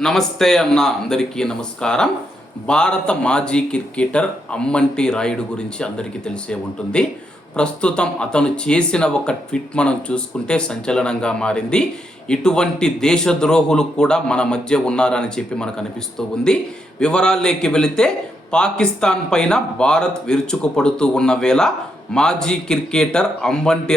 నమస్తే అన్న అందరికీ నమస్కారం. భారత మాజీ క్రికెటర్ అమ్మంటి రాయుడు గురించి అందరికీ తెలిసే ఉంటుంది. ప్రస్తుతం అతను చేసిన ఒక ట్వీట్ మనం చూసుకుంటే సంచలనంగా మారింది. ఇటువంటి దేశద్రోహులు కూడా మన మధ్య ఉన్నారని చెప్పి మనకు అనిపిస్తూ ఉంది. వివరాల్లోకి వెళితే పాకిస్తాన్ పైన భారత్ విరుచుకుపడుతూ ఉన్న వేళ మాజీ క్రికెటర్ అంబంటి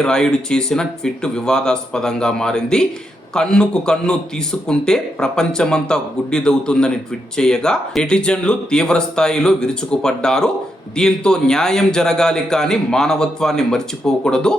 రాయుడు చేసిన ట్విట్ వివాదాస్పదంగా మారింది. కన్నుకు కన్ను తీసుకుంటే ప్రపంచమంతా గుడ్డిదవుతుందని ట్వీట్ చేయగా నెటిజన్లు తీవ్ర స్థాయిలో విరుచుకుపడ్డారు. దీంతో న్యాయం జరగాలి కానీ మానవత్వాన్ని మర్చిపోకూడదు.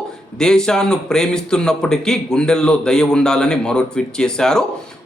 దేశాన్ని ప్రేమిస్తున్నప్పటికీ గుండెల్లో దయ ఉండాలని మరో ట్వీట్ చేశారు.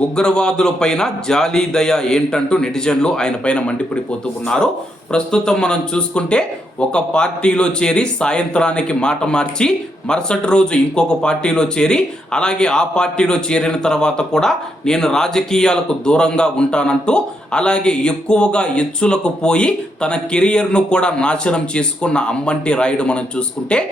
ఉగ్రవాదుల పైన జాలి దయ ఏంటంటూ నెటిజన్లు ఆయన పైన మండిపడిపోతూ ఉన్నారు. ప్రస్తుతం మనం చూసుకుంటే ఒక పార్టీలో చేరి సాయంత్రానికి మాట మార్చి మరుసటి రోజు ఇంకొక పార్టీలో చేరి అలాగే ఆ పార్టీలో చేరిన తర్వాత కూడా నేను రాజకీయాలకు దూరంగా ఉంటానంటూ అలాగే ఎక్కువగా ఎచ్చులకు పోయి తన కెరియర్ను కూడా నాశనం చేసుకున్న అంబంటి రాయుడు మనం చూసుకుంటే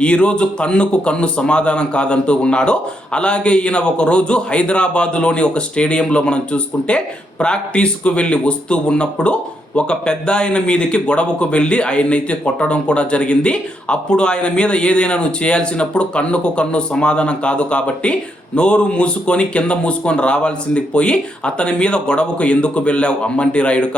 ఈరోజు కన్నుకు కన్ను సమాధానం కాదంటూ ఉన్నాడు. అలాగే ఈయన ఒక రోజు హైదరాబాదులోని ఒక స్టేడియంలో మనం చూసుకుంటే ప్రాక్టీస్కు వెళ్ళి వస్తూ ఉన్నప్పుడు ఒక పెద్ద ఆయన మీదకి గొడవకు వెళ్ళి ఆయన్నైతే కొట్టడం కూడా జరిగింది. అప్పుడు ఆయన మీద ఏదైనా నువ్వు చేయాల్సినప్పుడు కన్నుకు కన్ను సమాధానం కాదు కాబట్టి నోరు మూసుకొని కింద మూసుకొని రావాల్సింది పోయి అతని మీద గొడవకు ఎందుకు వెళ్ళావు? అమ్మంటి రాయుడు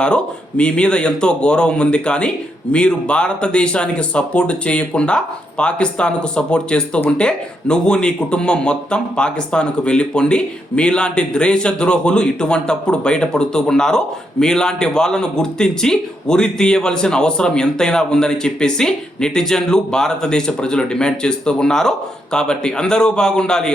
గారు మీ మీద ఎంతో గౌరవం ఉంది కానీ మీరు భారతదేశానికి సపోర్ట్ చేయకుండా పాకిస్తాన్కు సపోర్ట్ చేస్తూ ఉంటే నువ్వు నీ కుటుంబం మొత్తం పాకిస్తాన్కు వెళ్ళిపోండి మీలాంటి ద్వేష ద్రోహులు ఇటువంటప్పుడు బయటపడుతూ ఉన్నారు. మీలాంటి వాళ్ళను గుర్తించి ఉరి తీయవలసిన అవసరం ఎంతైనా ఉందని చెప్పేసి నెటిజన్లు భారతదేశ ప్రజలు డిమాండ్ చేస్తూ ఉన్నారు. కాబట్టి అందరూ బాగుండాలి.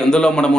అందులో మనం